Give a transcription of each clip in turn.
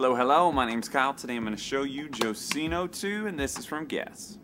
Hello, hello, my name's Kyle. Today I'm going to show you Josino 2 and this is from Guess.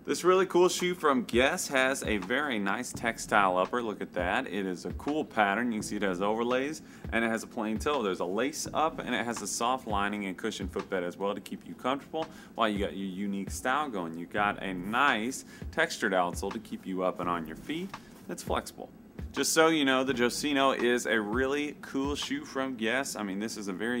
This really cool shoe from Guess has a very nice textile upper. Look at that. It is a cool pattern. You can see it has overlays and it has a plain toe. There's a lace up and it has a soft lining and cushion footbed as well to keep you comfortable while you got your unique style going. You got a nice textured outsole to keep you up and on your feet. It's flexible. Just so you know, the Josino is a really cool shoe from Guess. I mean, this is a very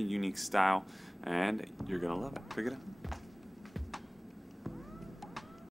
unique style and you're gonna love it. Pick it up.